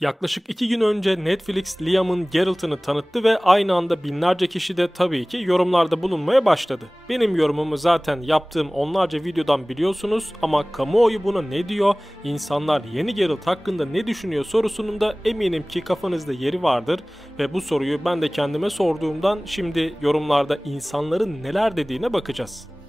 Yaklaşık iki gün önce Netflix Liam'ın Geralt'ını tanıttı ve aynı anda binlerce kişi de tabii ki yorumlarda bulunmaya başladı. Benim yorumumu zaten yaptığım onlarca videodan biliyorsunuz ama kamuoyu buna ne diyor, insanlar yeni Geralt hakkında ne düşünüyor sorusunun da eminim ki kafanızda yeri vardır ve bu soruyu ben de kendime sorduğumdan şimdi yorumlarda insanların neler dediğine bakacağız.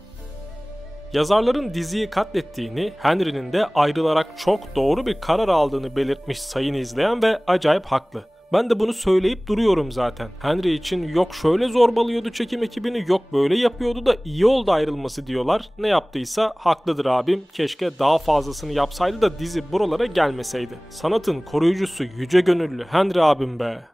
Yazarların diziyi katlettiğini, Henry'nin de ayrılarak çok doğru bir karar aldığını belirtmiş sayın izleyen ve acayip haklı. Ben de bunu söyleyip duruyorum zaten. Henry için yok şöyle zorbalıyordu çekim ekibini yok böyle yapıyordu da iyi oldu ayrılması diyorlar. Ne yaptıysa haklıdır abim. Keşke daha fazlasını yapsaydı da dizi buralara gelmeseydi. Sanatın koruyucusu yüce gönüllü Henry abim be.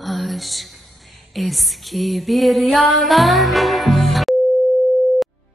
Aşk eski bir yalan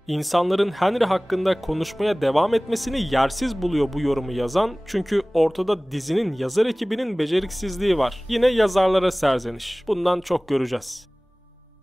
İnsanların Henry hakkında konuşmaya devam etmesini yersiz buluyor bu yorumu yazan çünkü ortada dizinin yazar ekibinin beceriksizliği var. Yine yazarlara serzeniş. Bundan çok göreceğiz.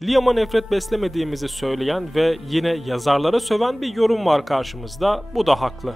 Liam'a nefret beslemediğimizi söyleyen ve yine yazarlara söven bir yorum var karşımızda. Bu da haklı.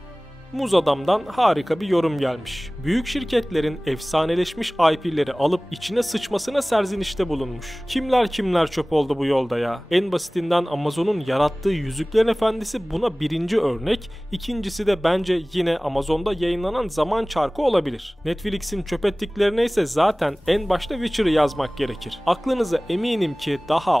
Muz Adam'dan harika bir yorum gelmiş. Büyük şirketlerin efsaneleşmiş IP'leri alıp içine sıçmasına serzenişte bulunmuş. Kimler kimler çöp oldu bu yolda ya. En basitinden Amazon'un yarattığı Yüzüklerin Efendisi buna birinci örnek. İkincisi de bence yine Amazon'da yayınlanan Zaman Çarkı olabilir. Netflix'in çöp ettiklerine ise zaten en başta Witcher'ı yazmak gerekir. Aklınıza eminim ki daha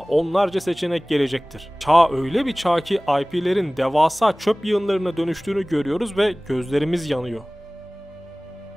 onlarca seçenek gelecektir. Çağ öyle bir çağ ki IP'lerin devasa çöp yığınlarına dönüştüğünü görüyoruz ve gözlerimiz yanıyor.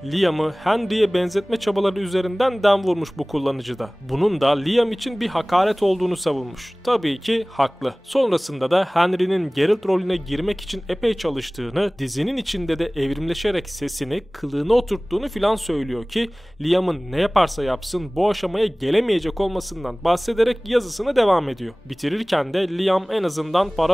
Liam'ı Henry'e benzetme çabaları üzerinden dem vurmuş bu kullanıcı da. Bunun da Liam için bir hakaret olduğunu savunmuş. Tabii ki haklı. Sonrasında da Henry'nin Geralt rolüne girmek için epey çalıştığını, dizinin içinde de evrimleşerek sesini, kılığını oturttuğunu filan söylüyor ki Liam'ın ne yaparsa yapsın bu aşamaya gelemeyecek olmasından bahsederek yazısına devam ediyor. Bitirirken de Liam en azından para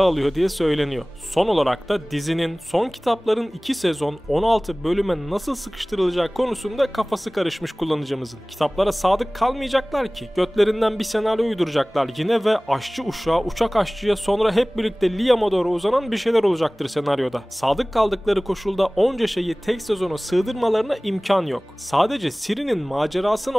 alıyor diye söyleniyor. Son olarak da dizinin son kitapların 2 sezon 16 bölüme nasıl sıkıştırılacak konusunda kafası karışmış kullanıcımızın. Kitaplara sadık kalmayacaklar ki. Götlerinden bir senaryo uyduracaklar yine ve aşçı uşağı uçak aşçıya sonra hep birlikte Liam'a doğru uzanan bir şeyler olacaktır senaryoda. Sadık kaldıkları koşulda onca şeyi tek sezona sığdırmalarına imkan yok. Sadece Ciri'nin macerasına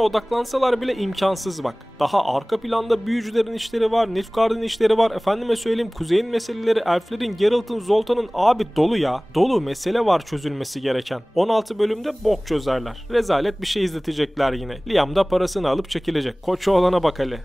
odaklansalar bile imkansız bak. Daha arka planda büyücülerin işleri var, Nilfgaard'ın işleri var, efendime söyleyeyim kuzeyin meseleleri, elflerin, Geralt'ın, Zoltan'ın abi dolu ya. Dolu mesele var çözülmesi gereken. 16 bölümde bok çözerler. Rezalet bir şey izletecekler yine. Liam da parasını alıp çekilecek. Koçu olana bak hele.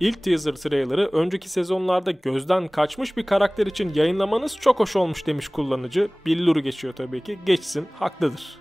İlk teaser trailer'ı önceki sezonlarda gözden kaçmış bir karakter için yayınlamanız çok hoş olmuş demiş kullanıcı. Billur geçiyor tabii ki. Geçsin, haklıdır.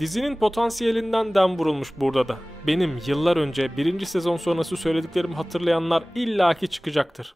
Dizinin potansiyelinden dem vurulmuş burada da. Benim yıllar önce birinci sezon sonrası söylediklerimi hatırlayanlar illaki çıkacaktır.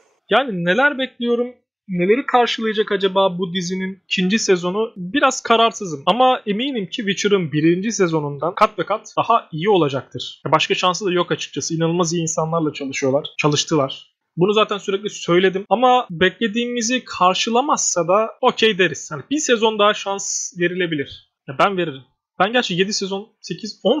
Yani neler bekliyorum neleri karşılayacak acaba bu dizinin ikinci sezonu biraz kararsızım. Ama eminim ki Witcher'ın birinci sezonundan kat ve kat daha iyi olacaktır. Başka şansı da yok açıkçası. İnanılmaz iyi insanlarla çalışıyorlar. Çalıştılar. Bunu zaten sürekli söyledim ama beklediğimizi karşılamazsa da okey deriz. Hani bir sezon daha şans verilebilir. Ya ben veririm. Ben gerçi 7 sezon, 8, 10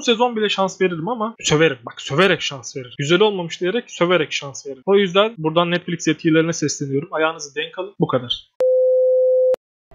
sezon bile şans veririm ama söverim. Bak söverek şans veririm. Güzel olmamış diyerek söverek şans veririm. O yüzden buradan Netflix yetkililerine sesleniyorum. Ayağınızı denk alın. Bu kadar.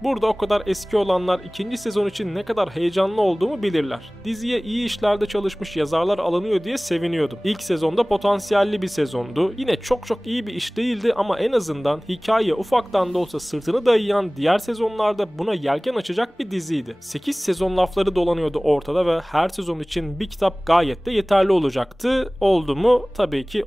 Burada o kadar eski olanlar ikinci sezon için ne kadar heyecanlı olduğumu bilirler. Diziye iyi işlerde çalışmış yazarlar alınıyor diye seviniyordum. İlk sezonda potansiyelli bir sezondu. Yine çok çok iyi bir iş değildi ama en azından hikaye ufaktan da olsa sırtını dayayan diğer sezonlarda buna yelken açacak bir diziydi. 8 sezon lafları dolanıyordu ortada ve her sezon için bir kitap gayet de yeterli olacaktı. Oldu mu? Tabii ki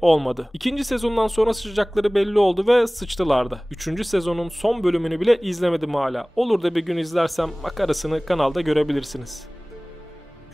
olmadı. İkinci sezondan sonra sıçacakları belli oldu ve sıçtılar da. Üçüncü sezonun son bölümünü bile izlemedim hala. Olur da bir gün izlersem makarasını kanalda görebilirsiniz.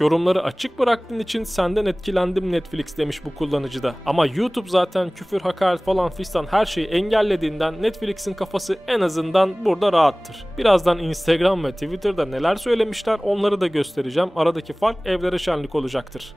Yorumları açık bıraktığın için senden etkilendim Netflix demiş bu kullanıcı da. Ama YouTube zaten küfür, hakaret falan fistan her şeyi engellediğinden Netflix'in kafası en azından burada rahattır. Birazdan Instagram ve Twitter'da neler söylemişler onları da göstereceğim. Aradaki fark evlere şenlik olacaktır.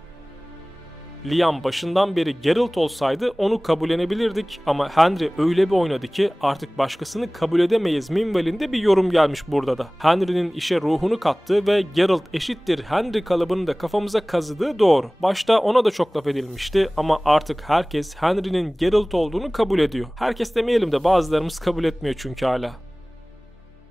Liam başından beri Geralt olsaydı onu kabullenebilirdik ama Henry öyle bir oynadı ki artık başkasını kabul edemeyiz minvalinde bir yorum gelmiş burada da. Henry'nin işe ruhunu kattığı ve Geralt eşittir Henry kalıbını da kafamıza kazıdığı doğru. Başta ona da çok laf edilmişti ama artık herkes Henry'nin Geralt olduğunu kabul ediyor. Herkes demeyelim de bazılarımız kabul etmiyor çünkü hala.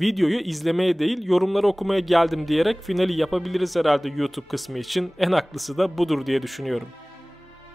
Videoyu izlemeye değil yorumları okumaya geldim diyerek finali yapabiliriz herhalde YouTube kısmı için. En haklısı da budur diye düşünüyorum.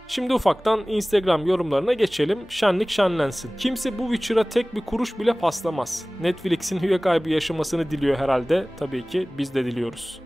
Şimdi ufaktan Instagram yorumlarına geçelim. Şenlik şenlensin. Kimse bu Witcher'a tek bir kuruş bile paslamaz. Netflix'in üye kaybı yaşamasını diliyor herhalde. Tabii ki biz de diliyoruz.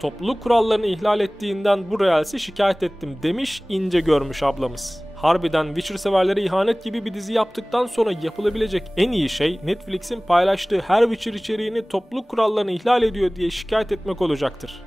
Topluluk kurallarını ihlal ettiğinden bu Reels'i şikayet ettim demiş ince görmüş ablamız. Harbiden Witcher severlere ihanet gibi bir dizi yaptıktan sonra yapılabilecek en iyi şey Netflix'in paylaştığı her Witcher içeriğini topluluk kurallarını ihlal ediyor diye şikayet etmek olacaktır.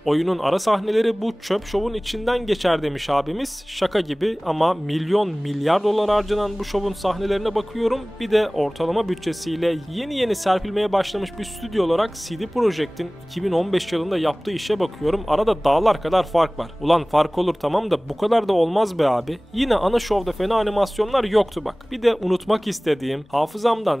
Oyunun ara sahneleri bu çöp şovun içinden geçer demiş abimiz. Şaka gibi ama milyon milyar dolar harcanan bu şovun sahnelerine bakıyorum. Bir de ortalama bütçesiyle yeni yeni serpilmeye başlamış bir stüdyo olarak CD Projekt'in 2015 yılında yaptığı işe bakıyorum. Arada dağlar kadar fark var. Ulan fark olur tamam da bu kadar da olmaz be abi. Yine ana şovda fena animasyonlar yoktu bak. Bir de unutmak istediğim, hafızamdan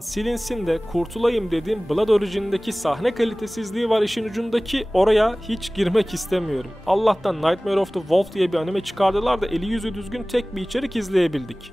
silinsin de kurtulayım dediğim Blood Origin'deki sahne kalitesizliği var işin ucundaki oraya hiç girmek girmek istemiyorum. Allah'tan Nightmare of the Wolf diye bir anime çıkardılar da eli yüzü düzgün tek bir içerik izleyebildik.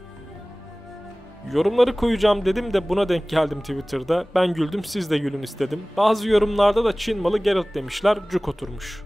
Yorumları koyacağım dedim de buna denk geldim Twitter'da. Ben güldüm siz de gülün istedim. Bazı yorumlarda da Çin malı Geralt demişler. Cuk oturmuş.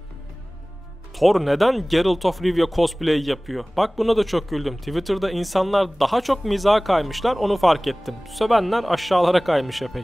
Thor neden Geralt of Rivia cosplay yapıyor? Bak buna da çok güldüm. Twitter'da insanlar daha çok mizaha kaymışlar onu fark ettim. Sövenler aşağılara kaymış epey.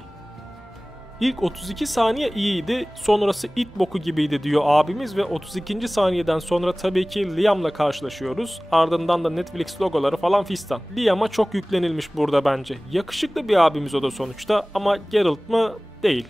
İlk 32 saniye iyiydi, sonrası it boku gibiydi diyor abimiz ve 32. saniyeden sonra tabii ki Liam'la karşılaşıyoruz. Ardından da Netflix logoları falan fistan. Liam'a çok yüklenilmiş burada bence. Yakışıklı bir abimiz o da sonuçta ama Geralt mı? Değil.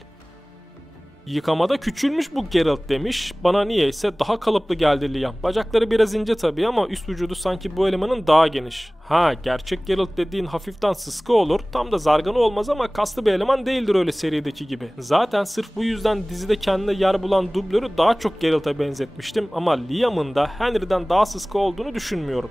Yıkamada küçülmüş bu Geralt demiş. Bana niyeyse daha kalıplı geldi Liam. Bacakları biraz ince tabii ama üst vücudu sanki bu elemanın daha geniş. Ha gerçek Geralt dediğin hafiften sıskı olur. Tam da zarganı olmaz ama kaslı bir eleman değildir öyle serideki gibi. Zaten sırf bu yüzden dizide kendine yer bulan dublörü daha çok Geralt'a benzetmiştim ama Liam'ın da Henry'den daha sıskı olduğunu düşünmüyorum.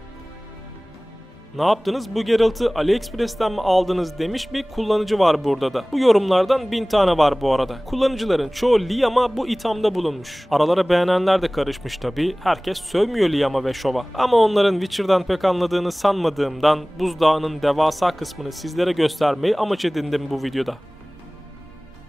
Ne yaptınız? Bu Geralt'ı AliExpress'ten mi aldınız demiş bir kullanıcı var burada da. Bu yorumlardan bin tane var bu arada. Kullanıcıların çoğu Liam'a bu ithamda bulunmuş. Aralara beğenenler de karışmış tabi. Herkes sövmüyor Liam'a ve Show'a. Ama onların Witcher'dan pek anladığını sanmadığımdan buzdağının devasa kısmını sizlere göstermeyi amaç edindim bu videoda.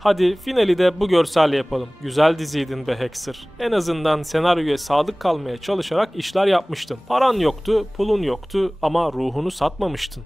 Hadi finali de bu görselle yapalım. Güzel diziydin be Hexer. En azından senaryoya sadık kalmaya çalışarak işler yapmıştın. Paran yoktu, pulun yoktu ama ruhunu satmamıştın.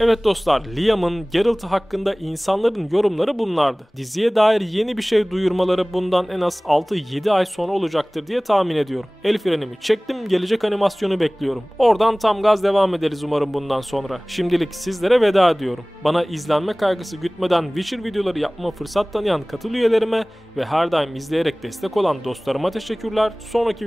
Evet dostlar, Liam'ın Geralt hakkında insanların yorumları bunlardı. Diziye dair yeni bir şey duyurmaları bundan en az 6-7 ay sonra olacaktır diye tahmin ediyorum. El frenimi çektim, gelecek animasyonu bekliyorum. Oradan tam gaz devam ederiz umarım bundan sonra. Şimdilik sizlere veda ediyorum. Bana izlenme kaygısı gütmeden Witcher videoları yapma fırsat tanıyan katıl üyelerime ve her daim izleyerek destek olan dostlarıma teşekkürler. Sonraki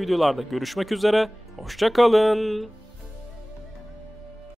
videolarda görüşmek üzere, hoşçakalın.